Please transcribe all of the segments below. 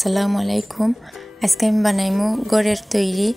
আসসালামু আলাইকুম। আজকে আমি বানাইমু গড়ের তৈরি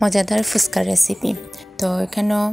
মজাদার ফুচকার রেসিপি তো এখানেও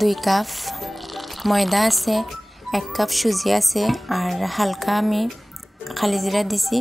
দুই কাপ ময়দা আছে, এক কাপ সুজি আছে, আর হালকা আমি খালি জিরা দিছি।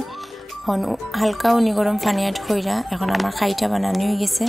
এখন হালকা উনি গরম পানি অ্যাড কইরা এখন আমার খাইটা বানানো হয়ে গেছে।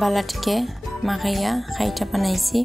বালাটিকে মাখাইয়া খাইটা বানাইছি।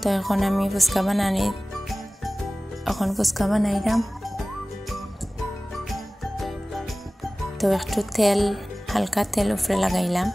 তো এখন আমি ফুচকা বানানি এখন ফুচকা বানাইলাম তো একটু তেল, হালকা তেল উপরে লাগাইলাম।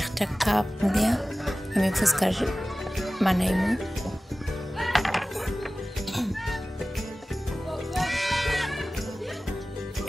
একটা কাপ দিয়া আমি ফুচকার বানাইব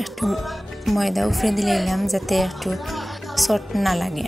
একটু ময়দা উফরে দিলাম যাতে একটু চট না লাগে।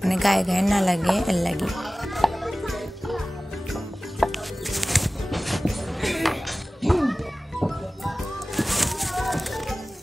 মানে গায়ে গায়ে না লাগে, এর লাগে।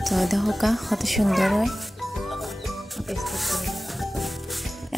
তো দেখো কা, কত সুন্দর হয়।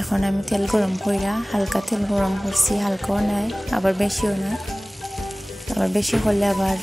এখন আমি তেল গরম কইরা হালকা তেল গরম করছি, হালকাও নাই, আবার বেশিও নয় আবার বেশি হলে আবার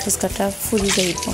ফুচকাটা ফুলি যাইব।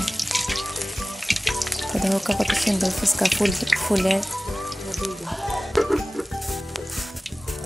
তো দেখো কত সুন্দর ফুচকা ফুল ফুলের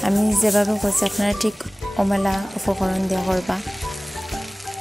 আমি যেভাবে করছি আপনারা ঠিক অমেলা উপকরণ দিয়ে করবা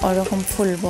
ওরকম ফুলব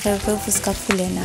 সেরকম ফুচকা ফুলে না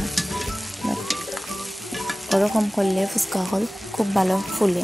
ওরকম করলে ফুচকা হল খুব ভালো ফুলে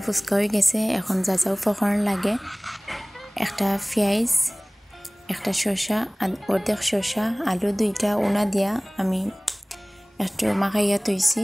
আমার ফুচকা হয়ে গেছে এখন যা উপকরণ লাগে। একটা পেঁয়াজ একটা শসা অর্ধেক শসা আলু দুইটা ওনা দিয়া আমি একটু মাখাইয়া তৈছি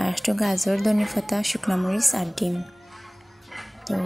আর একটু গাজর ধনে পাতা শুকনো মরিচ আর ডিম। তো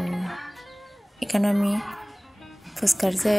এখানে আমি ফুচকার যে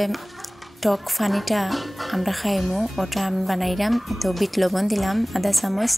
টক ফানিটা আমরা খাইমু ওটা আমি বানাইলাম তো বিট লবণ দিলাম আধা চামচ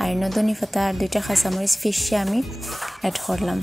আর নদনী পাতা আর দুইটা কাঁচামরিচ ফিশে আমি অ্যাড করলাম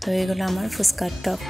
তো এগুলো আমার ফুচকার টক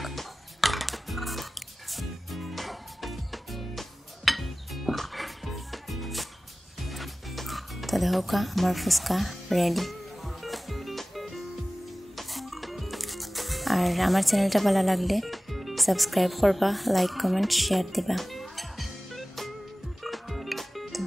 তো দেখো আমার ফুচকা রেডি আর আমার চ্যানেলটা ভালো লাগলে সাবস্ক্রাইব করবা লাইক কমেন্ট শেয়ার দিবা।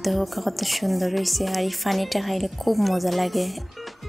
দেখো কত সুন্দর হয়েছে আর এই পানিটা খাইলে খুব মজা লাগে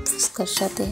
ফুচকার সাথে।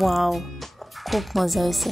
ওয়াও খুব মজা হয়েছে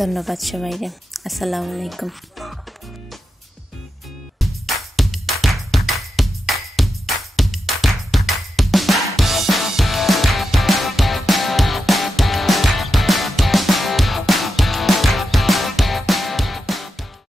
ধন্যবাদ সবাইকে, আসসালামু আলাইকুম।